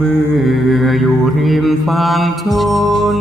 มื่ออยู่ริมฟังชน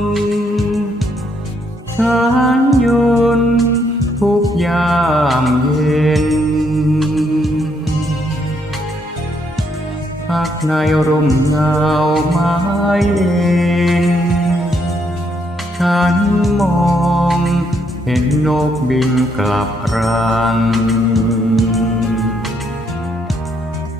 ทานยนทุกยามเย็นพักในร่มเงาไม้เย็นฉันมองเห็นนกบินกลับรัง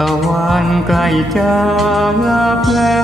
ตะวันใกล้จะลับแล้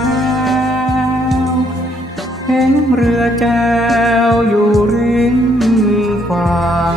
วเห็นเรือแจวอยู่ริมฝั่ง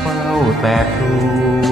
เฝ้าแต่คร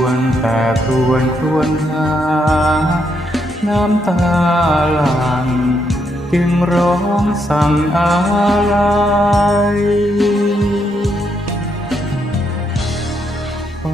วนแต่ครวนครวนหาน้ำตาหลังจึงร้องสั่งอะไร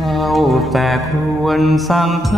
เฝ้าแต่ครวนสั่งค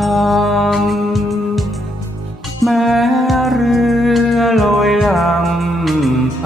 ำแม้เรือลอยลำไป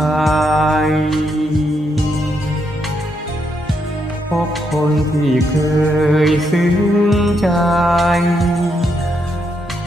พบคนที่เคยซึ้งใจ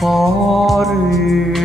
ขอเรื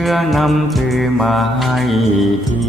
อนำเธอมาให้ที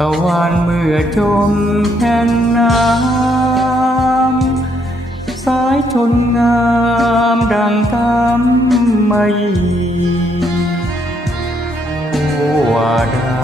ตะวันเมื่อจมแผ่นน้ำสายชนงามดังกำมะหยี่โอว่าดา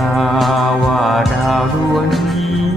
ว่าดาวดวงนี้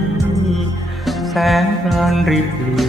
แสงพลันริบรี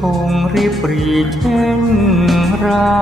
คงริบรีเช่นเรา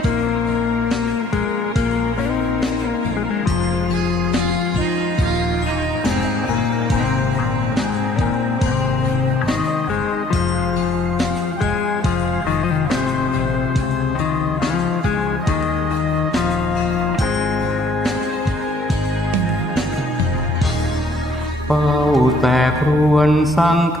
เฝ้าแต่ครวนสั่งค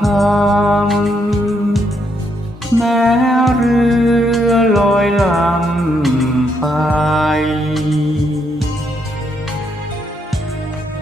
ำแม้เรือลอยลำไป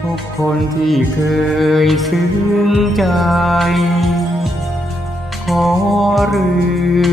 ทุกคนที่เคยซึ้งใจ ขอเรื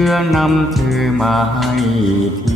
อนำเธอมาให้ที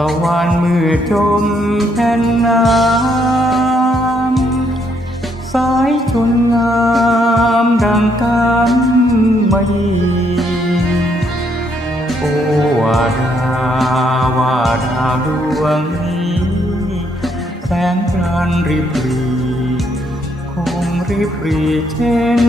ตะวันเมื่อจมแผ่นน้ำสายชนงามดังกำมะหยี่โอ้วาดาวาดาวดวงนี้ แสงพลันริบรีคงริบรีเช่น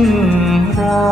เรา